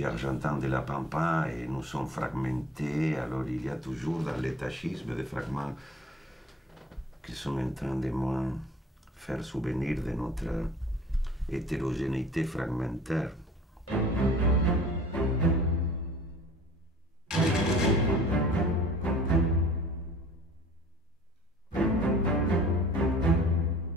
suis argentin de la Pampa et nous sommes fragmentés. Alors il y a toujours dans l'étachisme des fragments qui sont en train de moi faire souvenir de notre hétérogénéité fragmentaire.